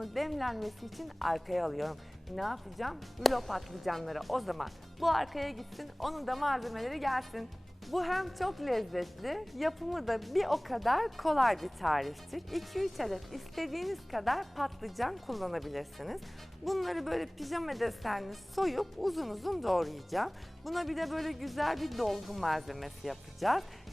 sosunu demlenmesi için arkaya alıyorum. Ne yapacağım? Rulo patlıcanları o zaman. Bu arkaya gitsin, onun da malzemeleri gelsin. Bu hem çok lezzetli, yapımı da bir o kadar kolay bir tariftir. 2-3 adet istediğiniz kadar patlıcan kullanabilirsiniz. Bunları böyle pijama desenli soyup uzun uzun doğrayacağım. Buna bir de böyle güzel bir dolgu malzemesi yapacağız.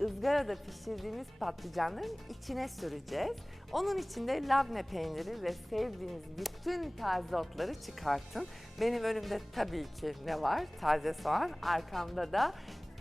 Izgarada pişirdiğimiz patlıcanların içine süreceğiz. Onun için de labne peyniri ve sevdiğiniz bütün taze otları çıkartın. Benim önümde tabii ki ne var? Taze soğan, arkamda da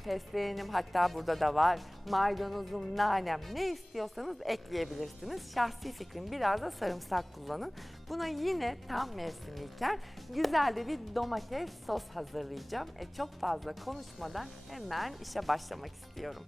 fesleğenim hatta burada da var. Maydanozum, nanem ne istiyorsanız ekleyebilirsiniz. Şahsi fikrim biraz da sarımsak kullanın. Buna yine tam mevsimiyken güzel de bir domates sos hazırlayacağım. E, çok fazla konuşmadan hemen işe başlamak istiyorum.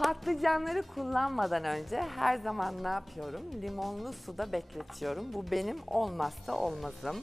Patlıcanları kullanmadan önce her zaman ne yapıyorum? Limonlu suda bekletiyorum. Bu benim olmazsa olmazım.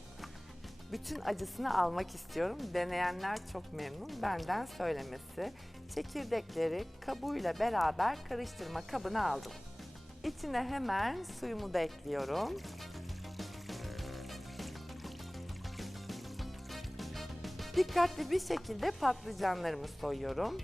Bütün acısını almak istiyorum. Deneyenler çok memnun. Benden söylemesi. Çekirdekleri kabuğuyla beraber karıştırma kabına aldım. İçine hemen suyumu da ekliyorum. Dikkatli bir şekilde patlıcanlarımı soyuyorum.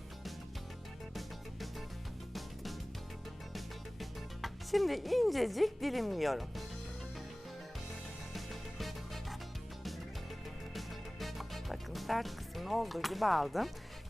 Şimdi incecik dilimliyorum. Bakın sert kısmını olduğu gibi aldım.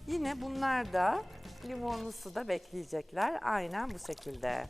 Yine bunlar da limonlu suda bekleyecekler. Aynen bu şekilde.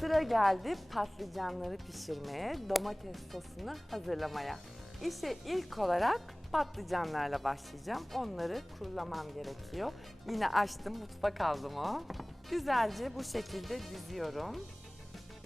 Sıra geldi patlıcanları pişirmeye, domates sosunu hazırlamaya. İşe ilk olarak patlıcanlarla başlayacağım. Onları kurulamam gerekiyor. Yine açtım, mutfak aldım o. Güzelce bu şekilde diziyorum.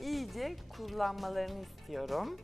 İyice kurulanmalarını istiyorum.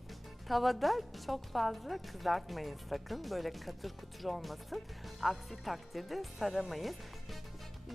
Tavada çok fazla kızartmayın sakın. Böyle katır kutur olmasın. Aksi takdirde saramayız.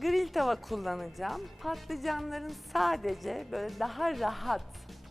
Grill tava kullanacağım. Patlıcanların sadece böyle daha rahat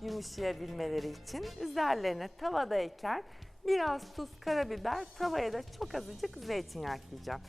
yumuşayabilmeleri için üzerlerine tavadayken biraz tuz, karabiber, tavaya da çok azıcık zeytinyağı ekleyeceğim.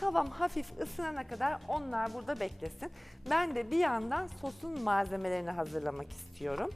Tavam hafif ısınana kadar onlar burada beklesin. Ben de bir yandan sosun malzemelerini hazırlamak istiyorum.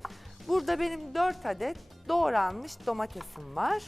Burada benim 4 adet doğranmış domatesim var.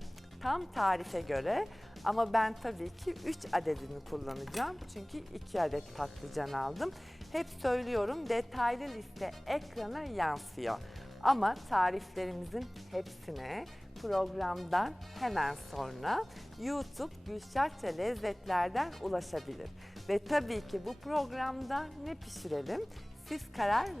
Tam tarife göre ama ben tabii ki 3 adedini kullanacağım. Çünkü 2 adet patlıcan aldım. Hep söylüyorum detaylı liste ekrana yansıyor. Ama tariflerimizin hepsine programdan hemen sonra YouTube Gülşahça Lezzetler'den ulaşabilir. Ve tabii ki bu programda ne pişirelim? Siz karar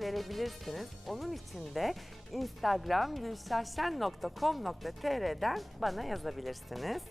verebilirsiniz. Onun için de Instagram gülşahşen.com.tr'den bana yazabilirsiniz.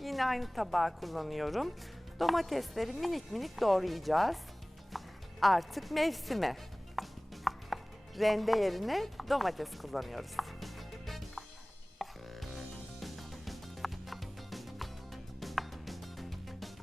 Yine aynı tabağı kullanıyorum. Domatesleri minik minik doğrayacağız. Artık mevsimi. Rende yerine domates kullanıyoruz.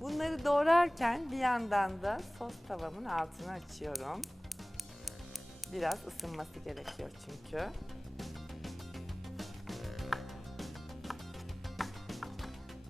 Bunları doğrarken bir yandan da sos tavamın altını açıyorum. Biraz ısınması gerekiyor çünkü.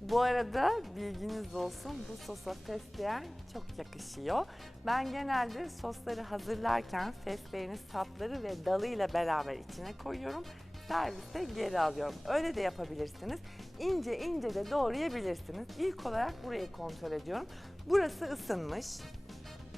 Bu arada bilginiz olsun bu sosa fesleğen çok yakışıyor. Ben genelde sosları hazırlarken fesleğeni sapları ve dalıyla beraber içine koyuyorum. Serviste geri alıyorum. Öyle de yapabilirsiniz. İnce ince de doğrayabilirsiniz. İlk olarak burayı kontrol ediyorum. Burası ısınmış.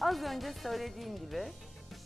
Az önce söylediğim gibi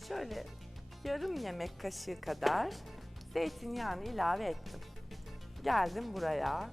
şöyle yarım yemek kaşığı kadar zeytinyağını ilave ettim. Geldim buraya.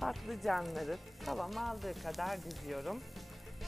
Patlıcanları tavam aldığı kadar diziyorum.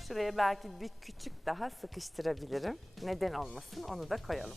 Şuraya belki bir küçük daha sıkıştırabilirim. Neden olmasın onu da koyalım.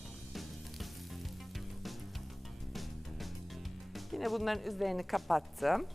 Yine bunların üzerini kapattım.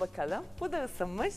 Bakalım bu da ısınmış.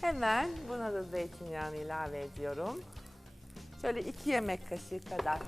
Hemen buna da zeytinyağını ilave ediyorum. Şöyle iki yemek kaşığı kadar.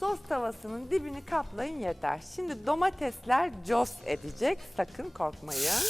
Sos tavasının dibini kaplayın yeter. Şimdi domatesler cos edecek. Sakın korkmayın.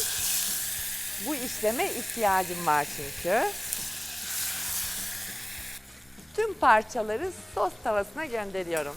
Bu işleme ihtiyacım var çünkü. Parçaları sos tavasına gönderiyorum.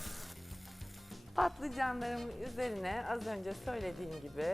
Patlıcanlarımın üzerine az önce söylediğim gibi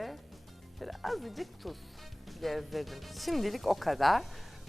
şöyle azıcık tuz gezdirdim. Şimdilik o kadar.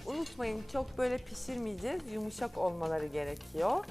Unutmayın çok böyle pişirmeyeceğiz. Yumuşak olmaları gerekiyor.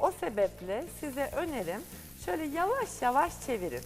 O sebeple size önerim şöyle yavaş yavaş çevirin.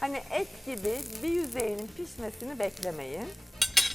Hani et gibi bir yüzeyinin pişmesini beklemeyin.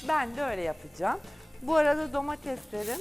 Ben de öyle yapacağım. Bu arada domateslerim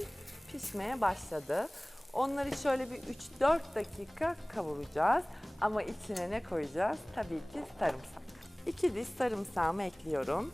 pişmeye başladı. Onları şöyle bir 3-4 dakika kavuracağız. Ama içine ne koyacağız? Tabii ki sarımsak. 2 diş sarımsağımı ekliyorum.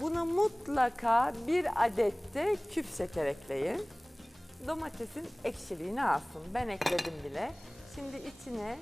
Buna mutlaka bir adet de küp şeker ekleyin. Domatesin ekşiliğini alsın. Ben ekledim bile. Şimdi içine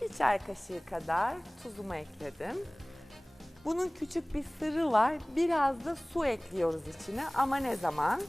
bir çay kaşığı kadar tuzumu ekledim. Bunun küçük bir sırrı var. Biraz da su ekliyoruz içine ama ne zaman?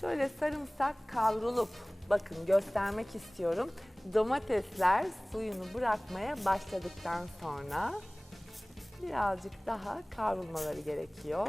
Şöyle sarımsak kavrulup bakın göstermek istiyorum. Domatesler suyunu bırakmaya başladıktan sonra birazcık daha kavrulmaları gerekiyor.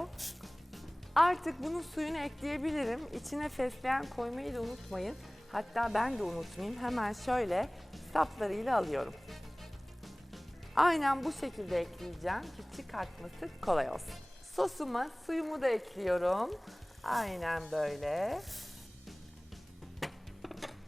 Artık bunun suyunu ekleyebilirim. İçine fesleğen koymayı da unutmayın. Hatta ben de unutmayayım. Hemen şöyle saplarıyla alıyorum. Aynen bu şekilde ekleyeceğim ki çıkartması kolay olsun. Sosuma suyumu da ekliyorum. Aynen böyle.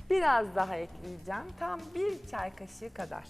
Biraz daha ekleyeceğim. Tam bir çay kaşığı kadar.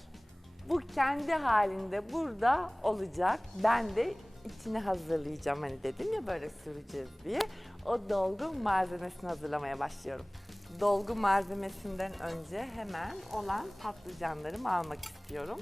Bu kendi halinde burada olacak. Ben de içine hazırlayacağım hani dedim ya böyle süreceğiz diye. O dolgu malzemesini hazırlamaya başlıyorum. Dolgu malzemesinden önce hemen olan patlıcanlarımı almak istiyorum.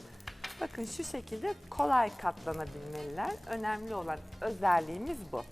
Bakın şu şekilde kolay katlanabilmeliler. Önemli olan özelliğimiz bu.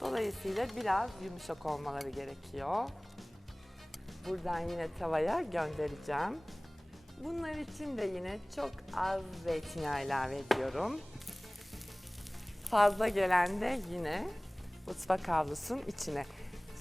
Dolayısıyla biraz yumuşak olmaları gerekiyor. Buradan yine tavaya göndereceğim. Bunlar için de yine çok az zeytinyağı ilave ediyorum. Fazla gelen de yine mutfak havlusunun içine.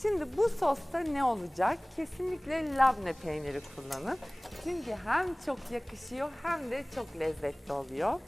Şimdi bu sosta ne olacak? Kesinlikle labne peyniri kullanın. Çünkü hem çok yakışıyor hem de çok lezzetli oluyor.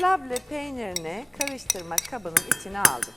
Labne peynirini karıştırma kabının içine aldım.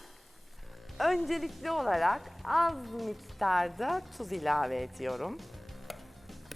Öncelikli olarak az miktarda tuz ilave ediyorum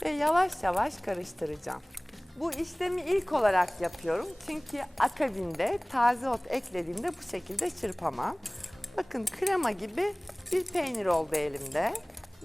ve yavaş yavaş karıştıracağım. Bu işlemi ilk olarak yapıyorum çünkü akabinde taze ot eklediğimde bu şekilde çırpamam. Bakın krema gibi bir peynir oldu elimde.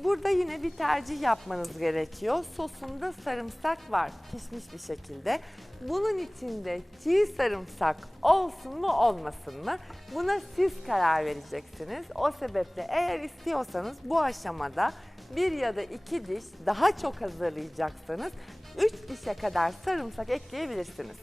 Burada yine bir tercih yapmanız gerekiyor. Sosunda sarımsak var pişmiş bir şekilde. Bunun içinde çiğ sarımsak olsun mu olmasın mı? Buna siz karar vereceksiniz. O sebeple eğer istiyorsanız bu aşamada bir ya da iki diş daha çok hazırlayacaksanız üç dişe kadar sarımsak ekleyebilirsiniz.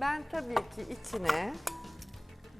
Ben tabii ki içine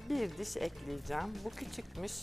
bir diş ekleyeceğim. Bu küçükmüş.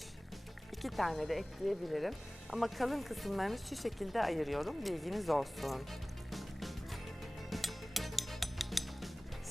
İki tane de ekleyebilirim. Ama kalın kısımlarını şu şekilde ayırıyorum. Bilginiz olsun.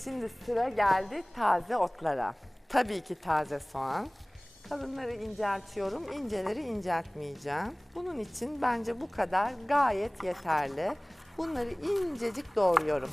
Şimdi sıra geldi taze otlara. Tabii ki taze soğan. Kalınları inceltiyorum, inceleri inceltmeyeceğim. Bunun için bence bu kadar gayet yeterli. Bunları incecik doğruyorum.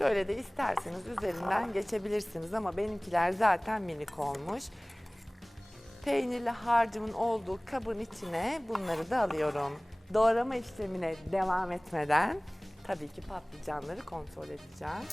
Şöyle de isterseniz üzerinden geçebilirsiniz ama benimkiler zaten minik olmuş. Peynirli harcımın olduğu kabın içine bunları da alıyorum. Doğrama işlemine devam etmeden tabii ki patlıcanları kontrol edeceğim.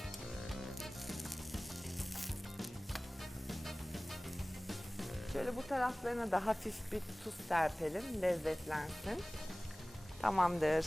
Şöyle bu taraflarına da hafif bir tuz serpelim, lezzetlensin. Tamamdır.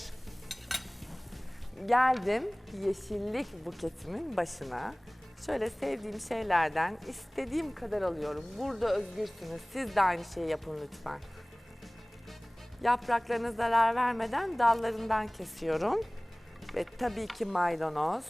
Geldim yeşillik buketimin başına. Şöyle sevdiğim şeylerden istediğim kadar alıyorum. Burada özgürsünüz. Siz de aynı şeyi yapın lütfen. Yapraklarına zarar vermeden dallarından kesiyorum. Ve tabii ki maydanoz.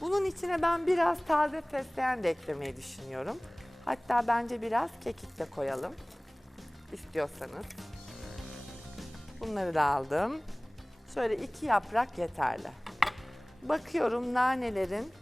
Bunun içine ben biraz taze fesleğen de eklemeyi düşünüyorum. Hatta bence biraz kekik de koyalım. İstiyorsanız. Bunları da aldım. Şöyle iki yaprak yeterli. Bakıyorum nanelerin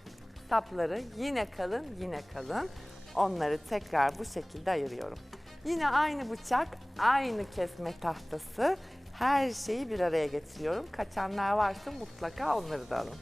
sapları yine kalın yine kalın. Onları tekrar bu şekilde ayırıyorum. Yine aynı bıçak, aynı kesme tahtası. Her şeyi bir araya getiriyorum. Kaçanlar varsa mutlaka onları da alın.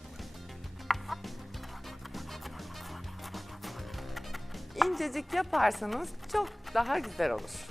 İncecik yaparsanız çok daha güzel olur.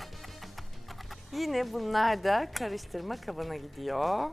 Yine bunlar da karıştırma kabına gidiyor.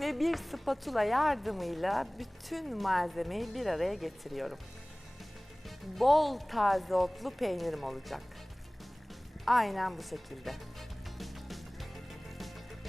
Ve bir spatula yardımıyla bütün malzemeyi bir araya getiriyorum. Bol taze otlu peynirim olacak. Aynen bu şekilde.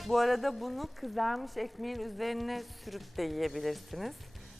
Bu arada bunu kızarmış ekmeğin üzerine sürüp de yiyebilirsiniz.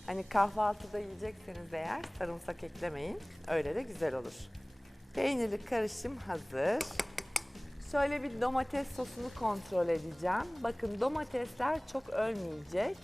Hani kahvaltıda yiyecekseniz eğer sarımsak eklemeyin. Öyle de güzel olur. Peynirli karışım hazır. Şöyle bir domates sosunu kontrol edeceğim. Bakın domatesler çok ölmeyecek.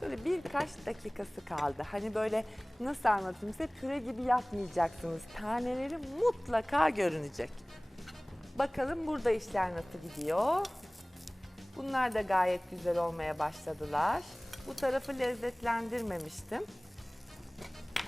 Şöyle birkaç dakikası kaldı. Hani böyle nasıl anlatayım size püre gibi yapmayacaksınız. Taneleri mutlaka görünecek. Bakalım burada işler nasıl gidiyor. Bunlar da gayet güzel olmaya başladılar. Bu tarafı lezzetlendirmemiştim.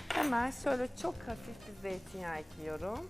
Hemen şöyle çok hafif bir zeytinyağı ekliyorum.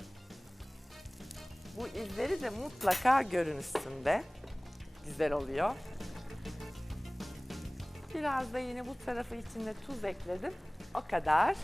Bu izleri de mutlaka görün üstünde. Güzel oluyor. Biraz da yine bu tarafı içinde tuz ekledim. O kadar.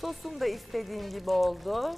Sosum da istediğim gibi oldu.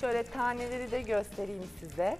Şöyle taneleri de göstereyim size.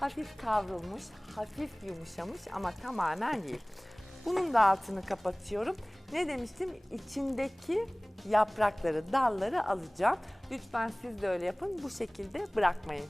Hafif kavrulmuş, hafif yumuşamış ama tamamen değil. Bunun da altını kapatıyorum. Ne demiştim? İçindeki yaprakları, dalları alacağım. Lütfen siz de öyle yapın. Bu şekilde bırakmayın.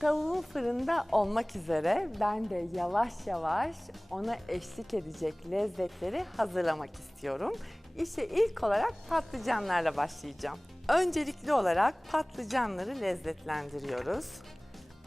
Tavuğum fırında olmak üzere ben de yavaş yavaş ona eşlik edecek lezzetleri hazırlamak istiyorum. İşe ilk olarak patlıcanlarla başlayacağım. Öncelikli olarak patlıcanları lezzetlendiriyoruz.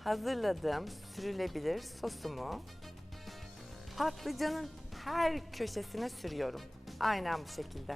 Hazırladığım sürülebilir sosumu patlıcanın her köşesine sürüyorum. Aynen bu şekilde.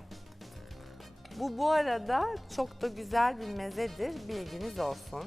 Bu bu arada çok da güzel bir mezedir. Bilginiz olsun.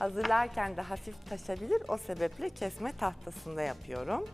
Hazırlarken de hafif taşabilir. O sebeple kesme tahtasında yapıyorum.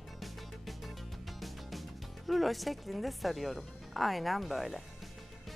Rulo şeklinde sarıyorum. Aynen böyle.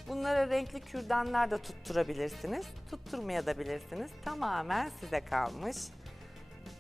Bunlara renkli kürdanlar da tutturabilirsiniz. Tutturmayabilirsiniz. Tamamen size kalmış.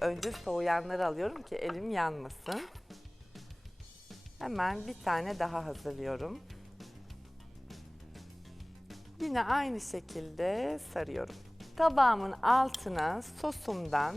Önce soğuyanları alıyorum ki elim yanmasın. Hemen bir tane daha hazırlıyorum. Yine aynı şekilde sarıyorum. Tabağımın altına sosumdan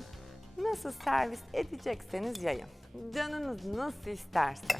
nasıl servis edecekseniz yayın. Canınız nasıl isterse.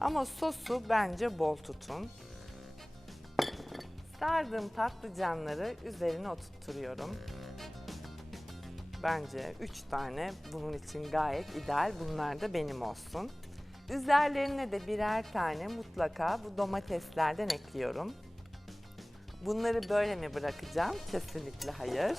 Ama sosu bence bol tutun. Sardığım patlıcanları üzerine oturtturuyorum. Bence 3 tane bunun için gayet ideal. Bunlar da benim olsun. Üzerlerine de birer tane mutlaka bu domateslerden ekliyorum. Bunları böyle mi bırakacağım? Kesinlikle hayır.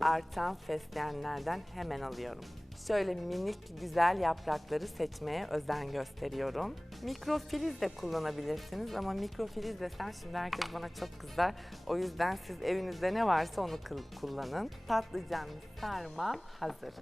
Artan fesleğenlerden hemen alıyorum. Şöyle minik güzel yaprakları seçmeye özen gösteriyorum. Mikrofiliz de kullanabilirsiniz ama mikrofiliz desen şimdi herkes bana çok kızar. O yüzden siz evinizde ne varsa onu kullanın. Patlıcanlı sarmam hazır.